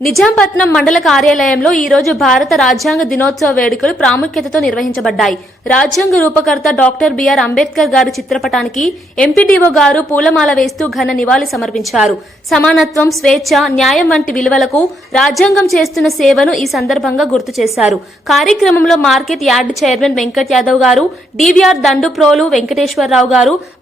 నిజాంపట్నం మండల కార్యాలయంలో ఈ రోజు భారత రాజ్యాంగ దినోత్సవ వేడుకలు ప్రాముఖ్యతతో నిర్వహించబడ్డాయి. రాజ్యాంగ రూపకర్త డాక్టర్ బిఆర్ అంబేద్కర్ గారి చిత్రపటానికి ఎంపీడీఓ గారు పూలమాల వేస్తూ ఘన నివాళి సమర్పించారు. సమానత్వం స్వేచ్ఛ న్యాయం వంటి విలువలకు రాజ్యాంగం చేస్తున్న సేవను ఈ సందర్భంగా గుర్తు చేశారు. కార్యక్రమంలో market yard chairman Venkat Yadav గారు డివిఆర్ దండుప్రోలు వెంకటేశ్వరరావు గారు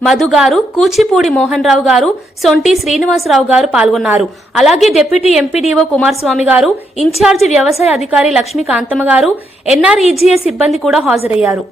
మధు గారు కూచిపూడి మోహన్ రావు గారు సొంటి శ్రీనివాసరావు గారు పాల్గొన్నారు. అలాగే డిప్యూటీ ఎంపీడీఓ కుమార్ కుమారస్వామి గారు ఇన్ఛార్జ్ వ్యవసాయ అధికారి లక్ష్మీ కాంతమ్మ గారు ఎన్ఆర్ఈజీఏ సిబ్బంది కూడా హాజరయ్యారు.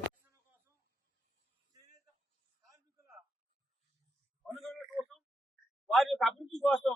వారి యొక్క అభివృద్ధి కోసం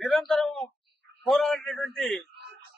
నిరంతరం పోరాడినటువంటి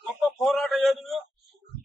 గొప్ప పోరాట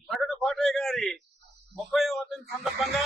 ప్రకట కోటయ్య గారి ముప్పై సందర్భంగా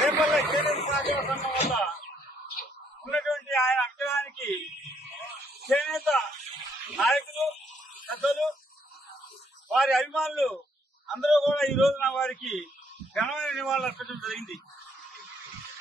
రేపల్ల చేనేత సహకార సంఘం వల్ల ఉన్నటువంటి ఆయన అగ్రహానికి చేనేత నాయకులు పెద్దలు వారి అభిమానులు అందరూ కూడా ఈ రోజున వారికి ఘనమైన నివాళులు అర్పించడం జరిగింది.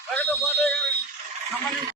ప్రకట కోటయ్య గారికి సంబంధించి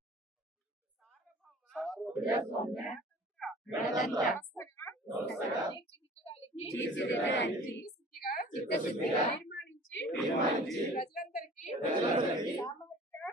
ప్రజలందరికీ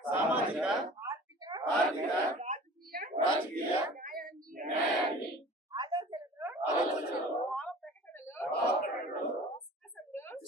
సామాజిక ఆర్థిక రాజకీయ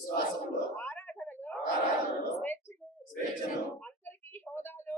విశ్వాసంలో ఆరాధనలో స్వేచ్ఛను అందరికీ హోదాలు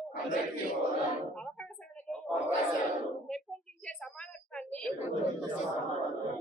అవకాశాలను పెంపొందించే సమానత్వాన్ని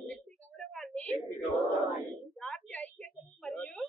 వ్యక్తి గౌరవాన్ని జాతీయ ఐక్యతను మరియు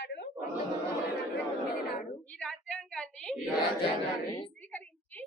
నాడు ఈ రాజ్యాంగాన్ని స్వీకరించి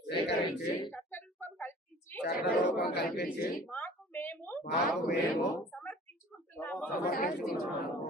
చట్టరూపం కల్పించి మాకు మేము మాకు మేము సమర్పించుకుంటున్నాము.